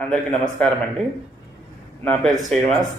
అందరికీ నమస్కారం అండి. నా పేరు శ్రీనివాస్.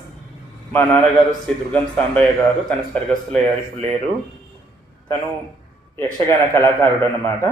మా నాన్నగారు శ్రీ దుర్గం సాంబయ్య గారు తన సరిగస్తులు ఇప్పుడు లేరు. తను యక్షగాన కళాకారుడు అన్నమాట.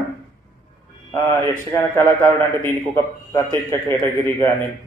యక్షగాన కళాకారుడు అంటే దీనికి ఒక ప్రత్యేక కేటగిరీ కానీ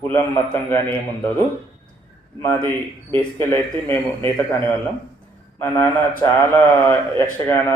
కులం మతం కానీ ఏముండదు. మాది బేసికల్ అయితే మేము నేత కాని వాళ్ళం. మా నాన్న చాలా యక్షగాన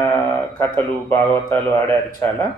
కథలు భాగవతాలు ఆడారు చాలా.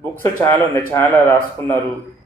బుక్స్ చాలా ఉన్నాయి చాలా రాసుకున్నారు.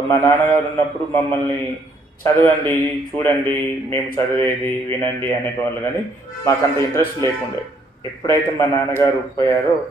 మా నాన్నగారు ఉన్నప్పుడు మమ్మల్ని చదవండి చూడండి మేము చదివేది వినండి అనేటవాళ్ళు కానీ మాకు అంత ఇంట్రెస్ట్ లేకుండే. ఎప్పుడైతే మా నాన్నగారు పోయారో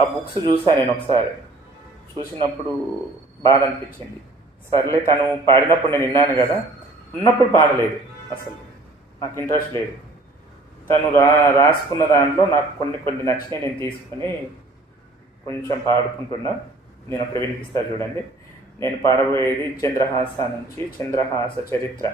ఆ బుక్స్ చూసాను నేను ఒకసారి. చూసినప్పుడు బాధ అనిపించింది. సర్లే తను పాడినప్పుడు నేను విన్నాను కదా. ఉన్నప్పుడు పాడలేదు అసలు. నాకు ఇంట్రెస్ట్ లేదు. తను రా రాసుకున్న దాంట్లో నాకు కొన్ని కొన్ని నచ్చినాయి నేను తీసుకొని కొంచెం పాడుకుంటున్నా. నేను అప్పుడు వినిపిస్తాను చూడండి. నేను పాడబోయేది చంద్రహాస నుంచి చంద్రహాస చరిత్ర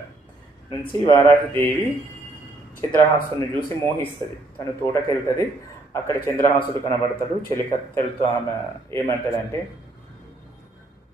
నుంచి వారాహిదేవి చంద్రహాసుని చూసి మోహిస్తుంది. తను తోటకెళ్తుంది. అక్కడ చంద్రహాసుడు కనబడతాడు. చెలికత్తెలతో ఆమె ఏమంటదంటే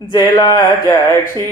జలాజక్షి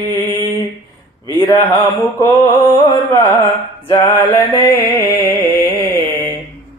విరహము కోర్వా జాలనే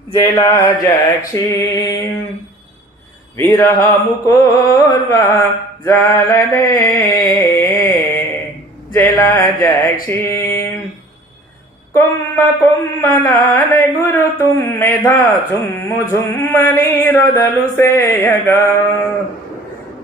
జలాజక్షి విరహము కోర్వా జాలనే జలాజక్షి కొమ్మ కొమ్మ నానె గురు తుమ్మెధా జుమ్ము జుమ్మని రొదలు సేయగా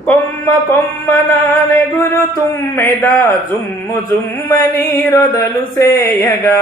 కొమ్మ కొమ్మ నానె గురు తుమ్మెదా జుమ్ము జుమ్మని రొదలు సేయగా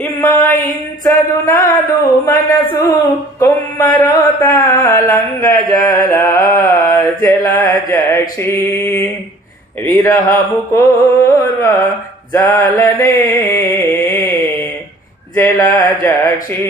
ఇమ్మాయించదు నాదు మనసు కొమ్మరోత లంగజల జలజక్షి విరహము కోర్వ జాలనే జలజక్షి.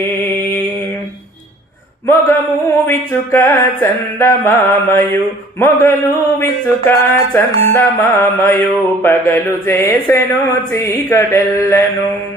మొగము విచుక చందమామయు మొగలు విచుక చందమామయు పగలు చేసెను చీకటెల్లను.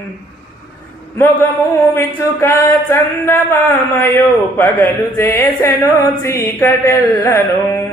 మొగము విచుక చందమామయో పగలు చేసెను చీకటెల్లను.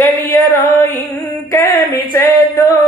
చెలియరో ఇంకేమి చేద్దో.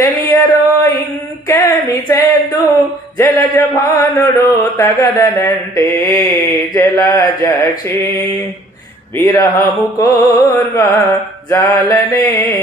చెలియరో ఇంకేమి చేద్దు. జలజ భానుడు తగదనంటే జలజక్షి. విరహము కోర్వ జాలనే.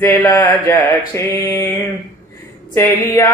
జలజక్షి చెలియా